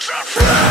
Dogs free!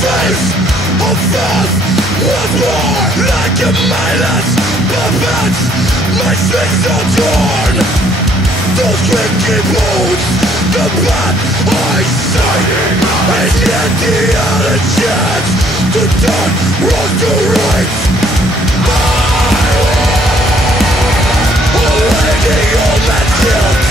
face of death was war Like a mindless puppet. My strings are torn. Those creaky bones The path I sighted Is yet the allergy